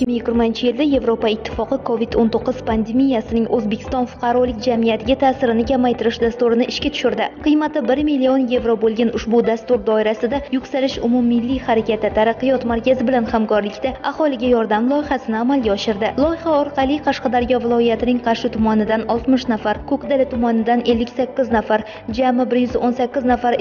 ikki ming yigirmanchi yilda yevropa ittifoqi covid o'n to'qqiz pandemiyasining o'zbekiston fuqarolik jamiyatiga ta'sirini kamaytirish dasturini ishga tushirdi. Qiymati 1 million yevro bo'lgan ushbu dastur doirasida yuksalish umummilliy harakati taraqqiyot markazi bilan hamkorlikda aholiga yordam loyihasini amalga oshirdi. Loyiha orqali qashqadaryo viloyatining qarshi tumanidan oltmish nafar ko'kdala tumanidan ellik sakkiz nafar jami bir yuz o'n sakkiz nafar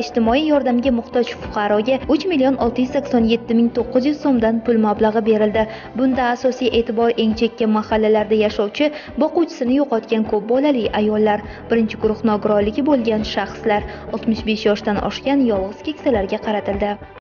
ijtimoiy yordamga muhtoj fuqaroga 3 million olti yuz sakson yetti ming to'qqiz yuz so'mdan pul mablag'i berildi. Bunda asosiy e'tibor eng chekka mahallalarda yashovchi boquvchisini yo'qotgan ko'p bolali ayollar birinchi guruh nogironligi bo'lgan shaxslar oltmish besh yoshdan oshgan yolg'iz keksalarga qaratildi.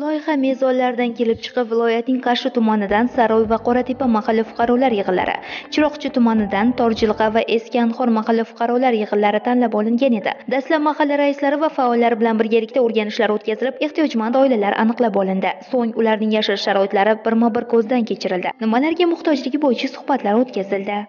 Loyiha mezonlaridan kelib chiqib viloyatning qarshi tumanidan saroy va qoratepa mahalla fuqarolar yig'inlari chiroqchi tumanidan torjilg'a va eski anhor mahalla fuqarolar yig'inlari tanlab olingan edi. Dastlab mahalla raislari va faollar bilan birgalikda o'rganishlar o'tkazilib ehtiyojmand oilalar aniqlab olindi. So'ng ularning yashash sharoitlari birma bir ko'zdan kechirildi. Nimalarga muhtojligi bo'yicha suhbatlar o'tkazildi.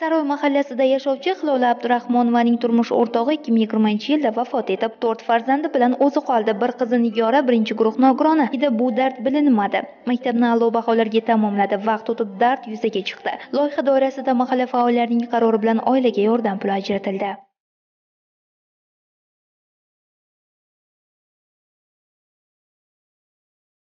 Saroy mahallasida yashovchi hilola abdurahmonovaning turmush o'rtog'i ikki ming yigirmanchi yilda vafot etib to'rt farzandi bilan o'zi qoldi. Bir qizi nigora birinchi guruh nogironi ida bu dard bilinmadi. Maktabni a'lo baholarga tamomladi. Vaqt o'tib dard yuzaga chiqdi. Loyiha doirasida mahalla faollarining qarori bilan oilaga yordam puli ajratildi.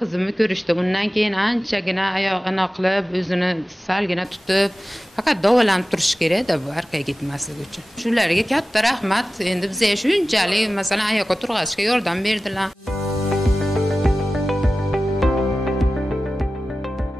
Qizimni ko'rishdi. Undan keyin anchagina oyog'ini qilib o'zini salgina tutib faqat davolanib turishi kerakda bu orqaga ketmasligi uchun. Shularga katta rahmat. Endi bizga shunchalik masalan oyoqqa turg'azishga yordam berdilar.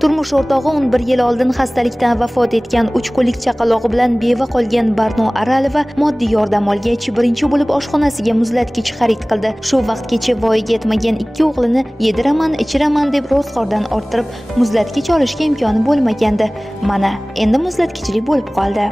Turmush o'rtog'i o'n bir yil oldin xastalikdan vafot etgan uch qo'llik chaqalog'i bilan beva qolgan barno aralova moddiy yordam olgach birinchi bo'lib oshxonasiga muzlatgich xarid qildi. Shu vaqtgacha voyaga yetmagan ikki o'g'lini yediraman ichiraman deb ro'zg'ordan orttirib muzlatgich olishga imkoni bo'lmagandi. Mana endi muzlatgichli bo'lib qoldi.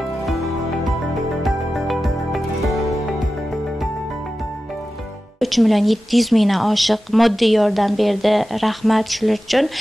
Uch million yetti yuz mingdan oshiq moddiy yordam berdi. Rahmat shular uchun.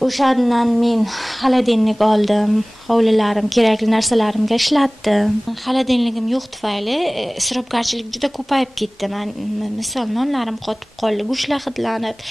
O'shandan men xolodilnik oldim. Hovlilarim kerakli narsalarimga ishlatdim. Xolodilnigim yo'q tufayli e, isrofgarchilik juda ko'payib ketdi. Man misol nonlarim qotib qoldi go'shtlar hidlanib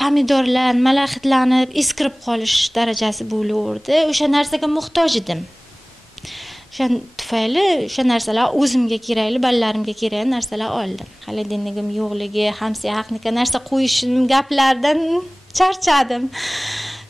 pomidorlar nimalar hidlanib eskirib qolish darajasi bo'laverdi. O'sha narsaga muhtoj edim. O'sha tufayli o'sha narsalar o'zimga kerakli bolalarimga kerakli narsalar oldim. Xolodilnigim yo'qligi hamsiyaqnika narsa qo'yishim gaplardan charchadim.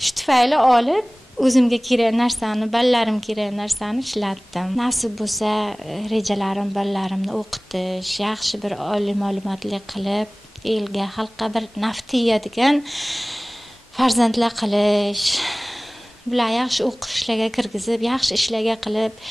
Shu tufayli olib o'zimga kerak narsani bolalarim kerak narsani ishlatdim. Nasib bo'lsa e, rejalarim bolalarimni o'qitish yaxshi bir oliy ma'lumotli qilib elga xalqqa bir naf tegadigan farzandlar qilish bular yaxshi o'qishlarga kirgizib yaxshi ishlarga qilib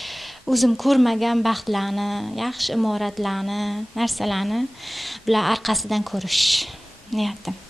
o'zim ko'rmagan baxtlarni yaxshi imoratlarni narsalarni bular orqasidan ko'rish niyatim.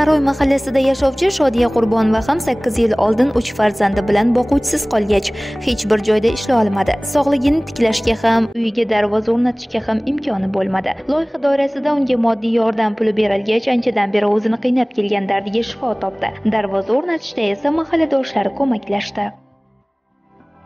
Saroy mahallasida yashovchi shodiya qurbonova ham sakkiz yil oldin uch farzandi bilan boquvchisiz qolgach hech bir joyda ishlay olmadi. Sog'ligini tiklashga ham uyiga darvoza o'rnatishga ham imkoni bo'lmadi. Loyiha doirasida unga moddiy yordam puli berilgach anchadan beri o'zini qiynab kelgan dardiga shifo topdi. Darvoza o'rnatishda esa mahalladoshlari ko'maklashdi.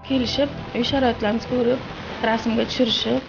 Kelishib uy sharoitlarini ko'rib rasmga tushirishib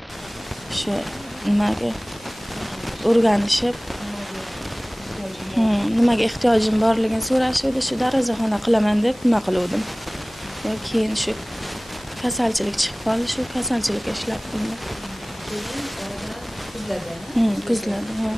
shu nimaga o'rganishib nimaga ehtiyojim borligini so'rashuvdi shu darvozaxona qilaman deb nima qiluvdim? Keyin shu kasalchilik chiqib qoldi shu kasalchilikka ishlatdim kuzlarda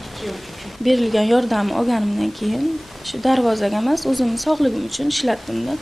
berilgan yordamni olganimdan keyin shu darvozaga emas o'zimni sog'ligim uchun ishlatdimda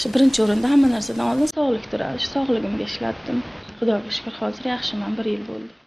shu birinchi o'rinda hamma narsadan oldin sog'lik turadi shu sog'ligimga ishlatdim. Xudoga shukur hozir yaxshiman bir yil bo'ldi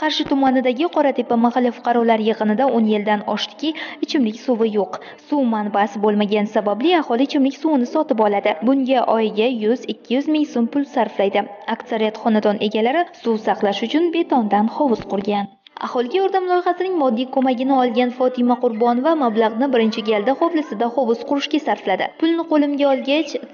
qarshi tumanidagi qoratepa mahalla fuqarolar yig'inida o'n yildan oshdiki ichimlik suvi yo'q. Suv manbasi bo'lmagani sababli aholi ichimlik suvini sotib oladi. Bunga oyiga yuz ikki yuz ming so'm pul sarflaydi. Aksariyat xonadon egalari suv saqlash uchun betondan hovuz qurgan. Aholiga yordam loyihasining moddiy ko'magini olgan fotima qurbonova mablag'ni birinchi galda hovlisida hovuz qurishga sarfladi. Pulni qo'limga olgach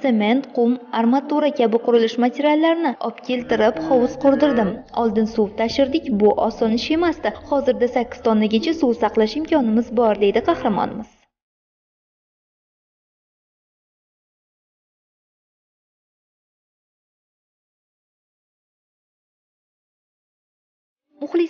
sement qum armatura kabi qurilish materiallarini olib keltirib hovuz qurdirdim. Oldin suv tashirdik. Bu oson ish emasdi. Hozirda 8 tonnagacha suv saqlash imkonimiz bor deydi qahramonimiz.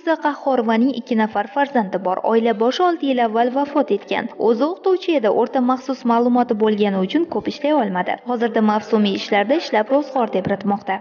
Muxlisa qahhorovaning ikki nafar farzandi bor. Oila boshi olti yil avval vafot etgan. O'zi o'qituvchi edi o'rta maxsus ma'lumoti bo'lgani uchun ko'p ishlay olmadi. Hozirda mavsumiy ishlarda ishlab ro'zg'or tebratmoqda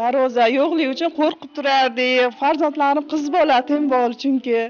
darvoza yo'qligi uchun qo'rqib turardi. Farzandlarim qiz bola teng bol chunki.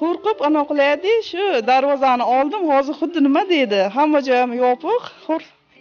Qo'rqib anaqa qilyapti shu darvozani oldim hozir xuddi nima? deydi. Hamma joyim yopiq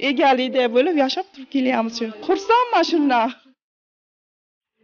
egalikda bo'lib yashab turib kelyapmiz shu xursandman shundan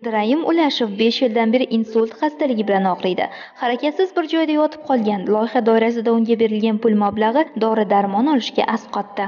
Draim Ulashev 5 yildan beri insult xastaligi bilan og'riydi. Harakatsiz bir joyda yotib qolgan. Loyiha doirasida unga berilgan pul mablag'i dori-darmon olishga asqotdi.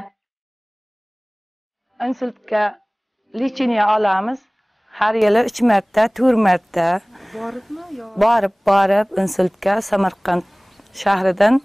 Insultga lecheniya olamiz. Har yili 3 marta, 4 marta. boribmi yo borib borib insultga samarqand shahridan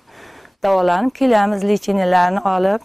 davolanib kelamiz lecheniyalarni olib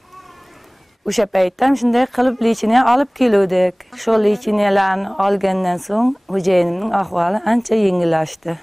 o'sha paytda ham shunday qilib lecheniya olib keluvdik. Shu lecheniyalarni olgandan so'ng xo'jayinimning ahvoli ancha yengillashdi.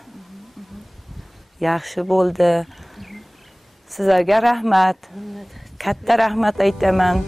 Yaxshi bo'ldi. Sizlarga rahmat. Katta rahmat aytaman.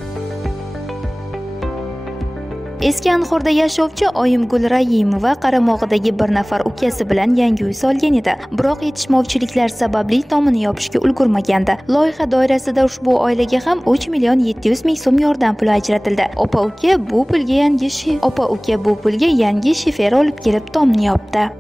Eski Anhorda yashovchi Oyimgul Rayimova qaramog'idagi bir nafar ukasi bilan yangi uy solgan edi. Biroq yetishmovchiliklar sababli tomini yopishga ulgurmagandi. Loyiha doirasida ushbu oilaga ham 3 million 700 ming so'm yordam puli ajratildi. Opa-uka bu pulga yangi opa-uka bu pulga yangi shifer olib kelib tomni yopdi.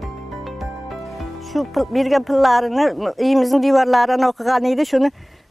shu bergan pullarini uyimizning devorlari anaqa qilgan edi shuni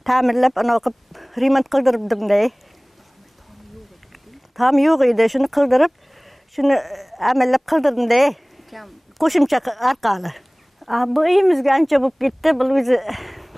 ta'mirlab anaqa qilib remont qildiribdimda tom yo'q edi. Shuni qildirib shuni amallab qildirdimda qo'shimcha orqali. Bu uyimizga ancha bo'lib ketdi. Bu o'zi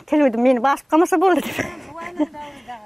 keluvdi meni bosib qolmasa bo'ldi.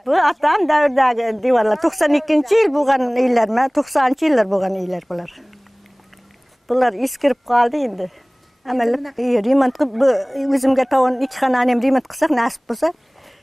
Bu otam davridagi devorlar. To'qson ikkinchi yil bo'lgan uylarmi to'qsoninchi yillar bo'lgan uylar bular. Bular eskirib qoldi endi. Amallab remont qilib bu o'zimga tovon ikki xonani ham remont qilsak nasib bo'lsa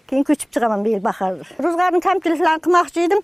keyin ko'chib chiqaman bu yil bahor. Ro'zg'orni kamchiliklarini qilmoqchi edim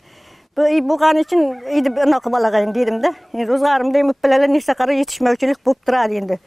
bo'lgani uchun uyni anaqa qilib olag'ayin dedimda ro'zg'orimda ham bilalar nechta qara yetishmovchilik bo'lib turadi endi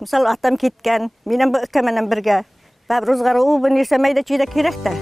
misol otam ketgan men ham ukam bilan birga baribir ro'zg'or u bir narsa mayda chuyda kerakda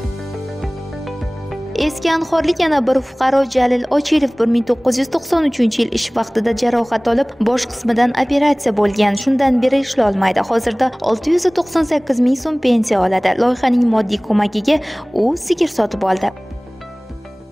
Eski Anhorlik yana bir fuqaro Jalil Ochilov 1993 yil ish vaqtida jarohat olib, bosh qismidan operatsiya bo'lgan. Shundan beri ishlay olmaydi. Hozirda 698 ming so'm pensiya oladi. Loyihaning moddiy ko'magiga u sigir sotib oldi.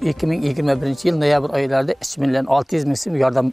2021 yil noyabr oylarida uch million 600 ming so'm yordam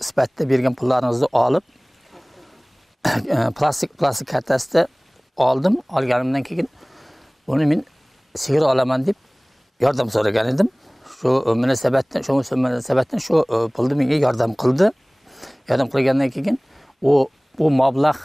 sifatida bergan pullarimizni olib plastik plastik kartasida oldim. Olganimdan keyin buni men sigir olaman deb yordam so'ragan edim. Shu munosabatdan shu munosabatdan shu e, pulni menga yordam qildi. Yordam qilgandan keyin u bu mablag'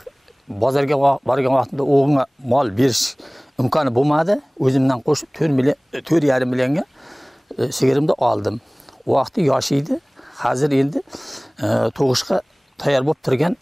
bozorga borgan vaqtida o'g'limga mol berish imkoni bo'lmadi. O'zimdan qo'shib to'rt million to'rt yarim millionga sigirimni oldim u vaqtda yosh edi hozir endi tug'ishga tayyor bo'lib turgan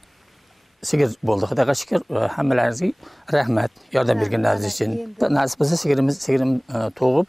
sigir bo'ldi xudoga shukur hammalaringizga rahmat yordam berganlaringiz uchun nasib bo'lsa sigirimiz sigirim tug'ib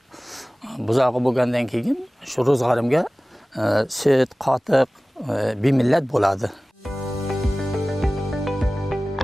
buzog'i bo'lgandan keyin shu ro'zg'orimga sut qotiq bemillat bo'ladi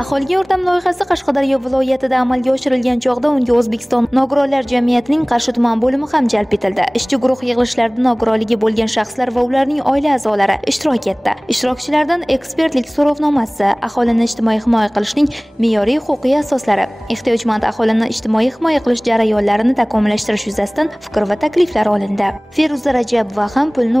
aholiga yordam loyihasi qashqadaryo viloyatida amalga oshirilgan chog'da unga o'zbekiston nogironlar jamiyatining qarshi tuman bo'limi ham jalb etildi. Ishchi guruh yig'ilishlarida nogironligi bo'lgan shaxslar va ularning oila a'zolari ishtirok etdi. Ishtirokchilardan ekspertlik so'rovnomasi aholini ijtimoiy himoya qilishning me'yoriy huquqiy asoslari ehtiyojmand aholini ijtimoiy himoya qilish jarayonlarini takomillashtirish yuzasidan fikr va takliflar olindi. Feruza rajabova ham pulni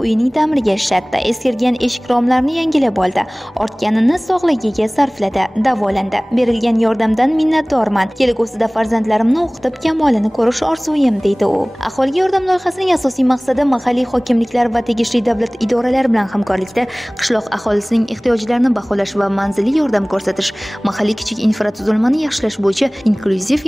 uyining ta'miriga ishlatdi. Eskirgan eshik romlarni yangilab oldi. Ortganini sog'ligiga sarfladi. Davo davolandi berilgan yordamdan minnatdorman. Kelgusida farzandlarimni o'qitib kamolini ko'rish orzuyim deydi u. Aholiga yordam loyihasining asosiy maqsadi mahalliy hokimliklar va tegishli davlat idoralari bilan hamkorlikda qishloq aholisining ehtiyojlarini baholash va manzilli yordam ko'rsatish mahalliy kichik infratuzilmani yaxshilash bo'yicha inklyuziv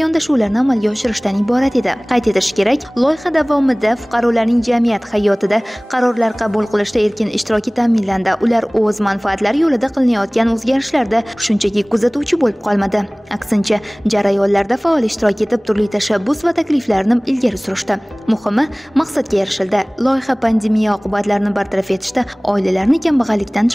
yondashuvlarni amalga oshirishdan iborat edi. Qayd etish kerak loyiha davomida fuqarolarning jamiyat hayotida qarorlar qabul qilishda erkin ishtiroki ta'minlandi. Ular o'z manfaatlari yo'lida qilinayotgan o'zgarishlarda shunchaki kuzatuvchi bo'lib qolmadi. Aksincha jarayonlarda faol ishtirok etib turli tashabbus va takliflarni ilgari surishdi. Muhimi maqsadga erishildi. Loyiha pandemiya oqibatlarini bartaraf etishda oilalarni kambag'allikdan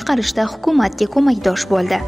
chiqarishda hukumatga ko'makdosh bo'ldi.